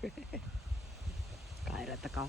Кайра така,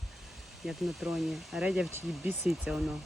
як на троні. А Редя вчить біситься воно.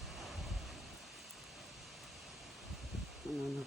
Воно, воно.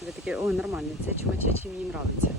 Це таке, о, нормально, це чумачечі мені нравиться.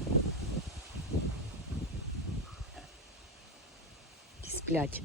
І сплять.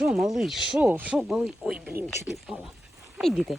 Що, малий, що, що, малий? Ой, блін, чуть ти впала. А йдіть, ти.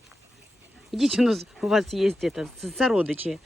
У нас у вас є це, сородичі.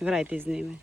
Грайте з ними.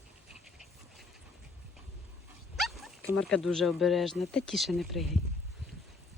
Комарка дуже обережна. Та тіше не пригай.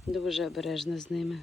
Дуже обережна з ними.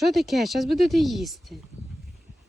Що таке? Зараз будете їсти.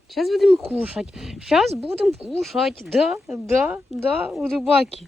Зараз будемо кушати. Зараз будемо кушати. Да, да, да, улибаки.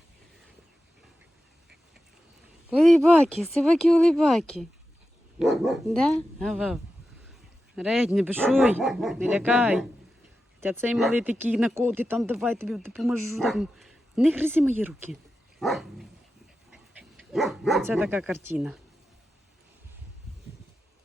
Улибаки, собаки улибаки. Да? Ава. Редь, не бешуй, не лякай. Та цей малий такий на коти, там давай тобі допоможу. Там. Не гризи мої руки. Це така картина.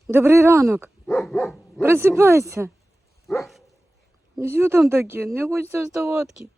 Добрий ранок. Просипайся. Що там таке? Не хочеться вставати.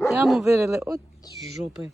Яму вирили. От жопи.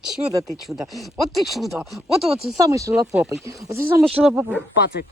Чудо ти чудо. От ти чудо. От от це самий шилопопий. Оце самий шилопопий пацик.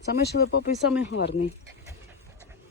Самий шилопопий, самий гарний.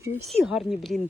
Не всі гарні, блін.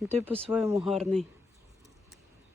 Ну, Той по-своєму гарний.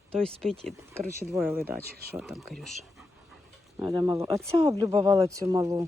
Той спить, коротше, двоє ледачих. Що там, Карюша? Надо малу. А ця облюбувала цю малу.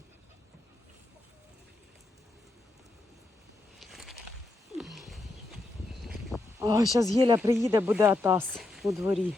О, зараз Геля приїде, буде атас у дворі.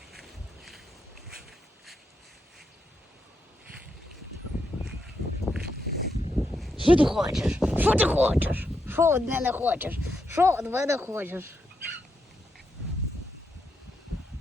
Що ти хочеш? Що ти хочеш? Що від мене хочеш? Що від мене хочеш?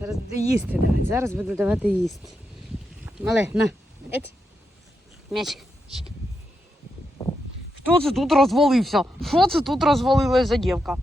Зараз буду їсти давати. Зараз буду давати їсти. Мале, на. Ець. М'ячик. Хто це тут розвалився? Що це тут розвалилась за дівка?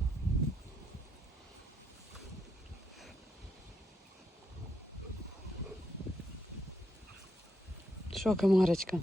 Що, комарочка?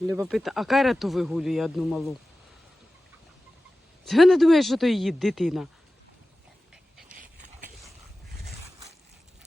Любопитно. А Кайра ту вигулює одну малу. Це вона думає, що то її дитина.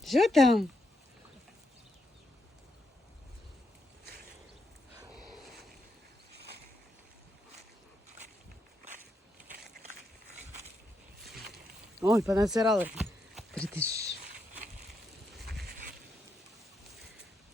Що там? Ой, понасирали. Три тисячі.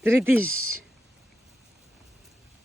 Три тисячі.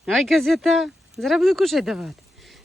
Ай, газета. Зараз буду кушать давати.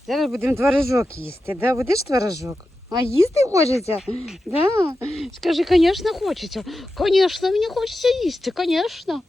Зараз будемо творожок їсти. Да? Будеш творожок? А їсти хочеться? Да. Скажи, звісно, хочеться. Звісно, мені хочеться їсти, звісно.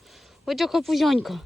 Ось така пузянька.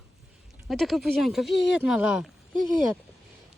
Ось така пузянька. Привіт, мала. Привіт.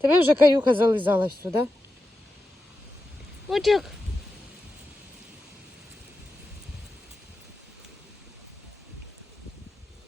Тебе вже каюха зализала сюди. Ось як.